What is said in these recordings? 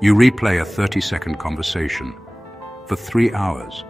You replay a 30-second conversation for three hours.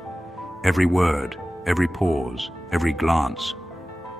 Every word, every pause, every glance.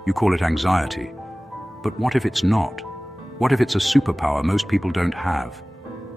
You call it anxiety. But what if it's not? What if it's a superpower most people don't have?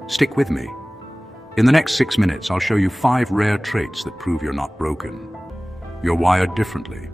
Stick with me. In the next six minutes, I'll show you five rare traits that prove you're not broken. You're wired differently,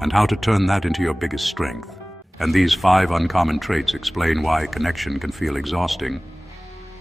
and how to turn that into your biggest strength. And these five uncommon traits explain why connection can feel exhausting,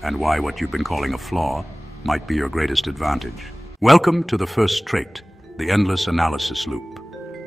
and why what you've been calling a flaw might be your greatest advantage. Welcome to the first trait, the endless analysis loop,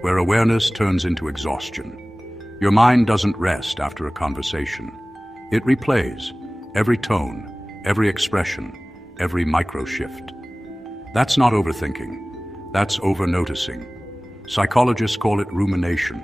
where awareness turns into exhaustion. Your mind doesn't rest after a conversation. It replays every tone, every expression, every micro shift. That's not overthinking. That's over-noticing. Psychologists call it rumination,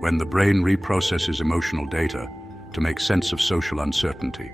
when the brain reprocesses emotional data to make sense of social uncertainty.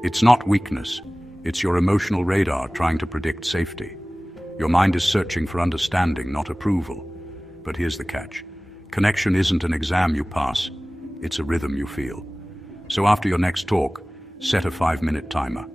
It's not weakness. It's your emotional radar trying to predict safety. Your mind is searching for understanding, not approval. But here's the catch. Connection isn't an exam you pass. It's a rhythm you feel. So after your next talk, set a five-minute timer.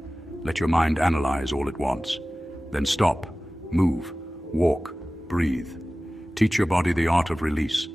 Let your mind analyze all at once. Then stop, move, walk, breathe. Teach your body the art of release,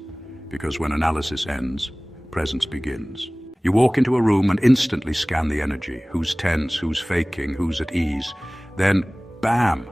because when analysis ends, presence begins. You walk into a room and instantly scan the energy, who's tense, who's faking, who's at ease. Then, bam,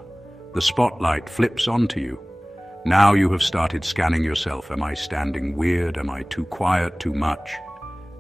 the spotlight flips onto you. Now you have started scanning yourself. Am I standing weird? Am I too quiet, too much?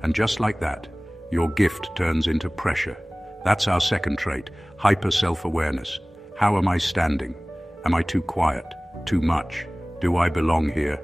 And just like that, your gift turns into pressure. That's our second trait, hyper self-awareness. How am I standing? Am I too quiet? Too much? Do I belong here?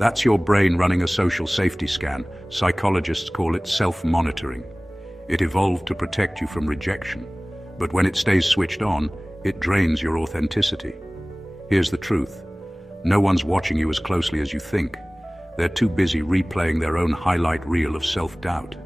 That's your brain running a social safety scan. Psychologists call it self-monitoring. It evolved to protect you from rejection. But when it stays switched on, it drains your authenticity. Here's the truth. No one's watching you as closely as you think. They're too busy replaying their own highlight reel of self-doubt.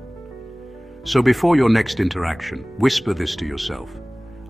So before your next interaction, whisper this to yourself.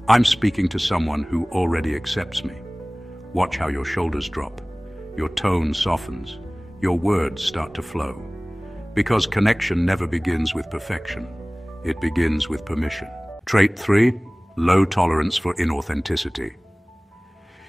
I'm speaking to someone who already accepts me. Watch how your shoulders drop, your tone softens, your words start to flow. Because connection never begins with perfection. It begins with permission. Trait three, low tolerance for inauthenticity.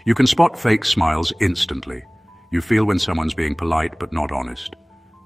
You can spot fake smiles instantly. You feel when someone's being polite but not honest.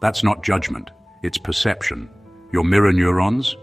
That's not judgment, it's perception. Your mirror neurons,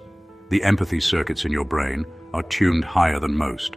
the empathy circuits in your brain, are tuned higher than most.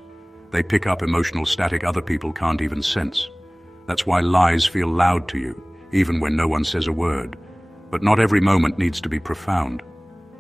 They pick up emotional static other people can't even sense. That's why lies feel loud to you, even when no one says a word. But not every moment needs to be profound.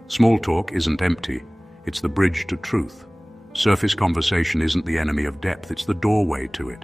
Small talk isn't empty, it's the bridge to truth. Surface conversation isn't the enemy of depth, it's the doorway to it.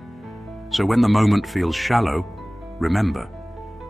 So when the moment feels shallow, remember,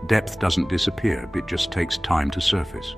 depth doesn't disappear, it just takes time to surface.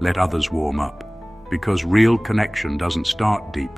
Let others warm up. Because real connection doesn't start deep,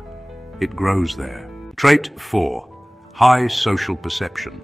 it grows there. Trait 4. High social perception.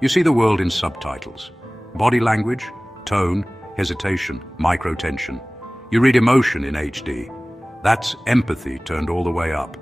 You see the world in subtitles. Body language, tone, hesitation, microtension. You read emotion in HD. That's empathy turned all the way up.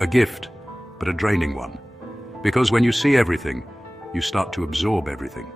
A gift, but a draining one. Because when you see everything, you start to absorb everything.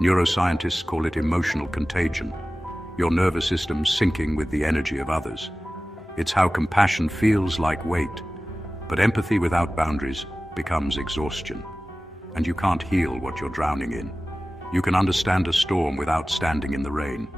Neuroscientists call it emotional contagion your nervous system syncing with the energy of others. It's how compassion feels like weight, but empathy without boundaries becomes exhaustion. And you can't heal what you're drowning in. You can understand a storm without standing in the rain.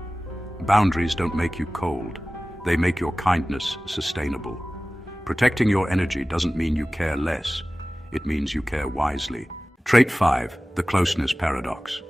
Boundaries don't make you cold. They make your kindness sustainable. Protecting your energy doesn't mean you care less. It means you care wisely. Trait 5, the closeness paradox.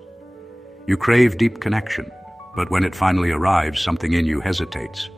You crave deep connection, but when it finally arrives, something in you hesitates.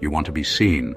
You want to be seen,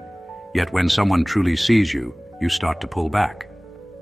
yet when someone truly sees you, you start to pull back.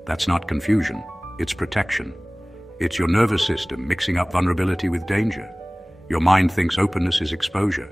That's not confusion, it's protection. It's your nervous system mixing up vulnerability with danger. Your mind thinks openness is exposure,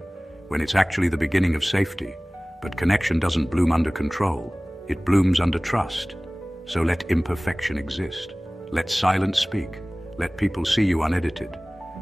when it's actually the beginning of safety. But connection doesn't bloom under control, it blooms under trust. So let imperfection exist. Let silence speak. Let people see you unedited.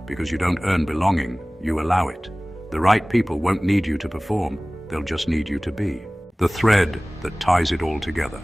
Because you don't earn belonging, you allow it. The right people won't need you to perform, they'll just need you to be. The thread that ties it all together.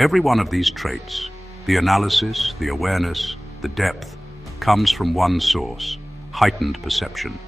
Every one of these traits, the analysis, the awareness, the depth, comes from one source, heightened perception.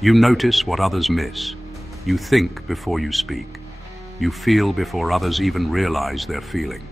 You notice what others miss. You think before you speak. You feel before others even realize they're feeling.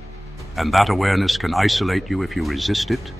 And that awareness can isolate you if you resist it,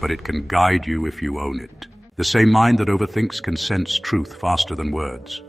but it can guide you if you own it. The same mind that overthinks can sense truth faster than words.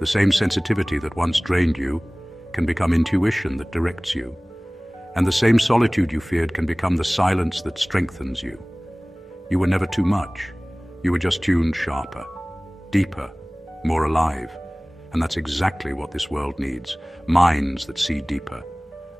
The same sensitivity that once drained you can become intuition that directs you. And the same solitude you feared can become the silence that strengthens you. You were never too much. You were just tuned sharper, deeper, more alive. And that's exactly what this world needs. Minds that see deeper,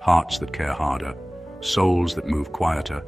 hearts that care harder, souls that move quieter,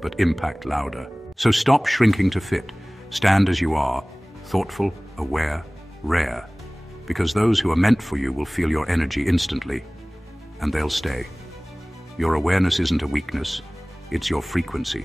but impact louder. So stop shrinking to fit. Stand as you are, thoughtful, aware, rare, because those who are meant for you will feel your energy instantly, and they'll stay. Your awareness isn't a weakness, it's your frequency.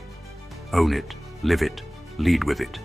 Own it, live it, lead with it.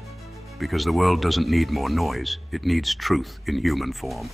Because the world doesn't need more noise, it needs truth in human form.